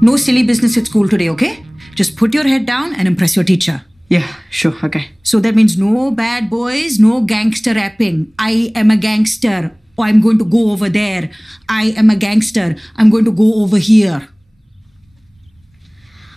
No silly business at school today, okay? Just put your head down and impress your teacher. Yeah, sure, okay. So that means no bad boys, no gangster rapping. I am a gangster. Or I'm going to go over there. I am a gangster. I'm going to go over here.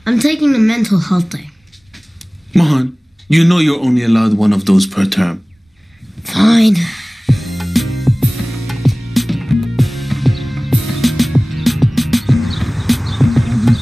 I'm taking a mental health day. Mohan, you know you're only allowed one of those per term. Fine.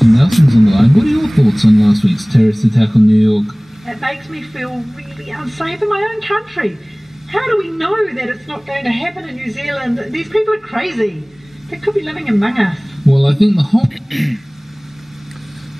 Nelson's on the line. What are your thoughts on last week's terrorist attack on New York? It makes me feel really unsafe in my own country. How do we know that it's not going to happen in New Zealand? These people are crazy. They could be living among us. Well, I think the whole.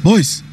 Boys,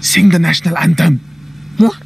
sing the national anthem. What?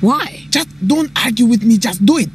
Why? Just don't argue with me, just do it.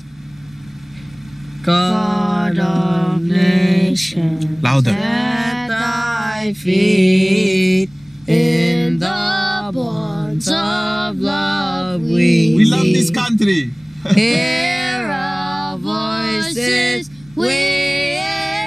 God of nations, Louder. At thy feet, in the bonds of love we, We love this meet. country. Hear our voices, we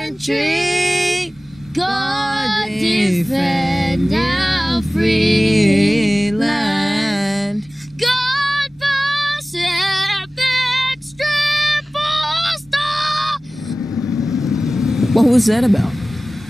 entreat. God defend our free land. God Pacific Triple Star. What was that about?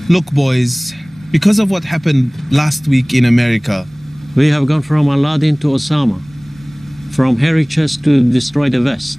Look, boys, because of what happened last week in America, We have gone from Aladdin to Osama, from hairy chest to destroy the West.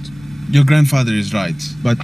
your grandfather is right. But,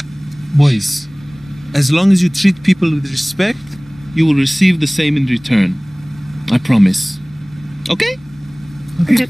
boys, as long as you treat people with respect, you will receive the same in return. I promise. Okay? Okay.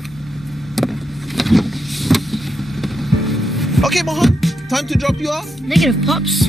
Okay, Mohan, time to drop you off. Negative, Pops.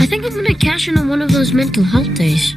I think I'm gonna cash in on one of those mental health days.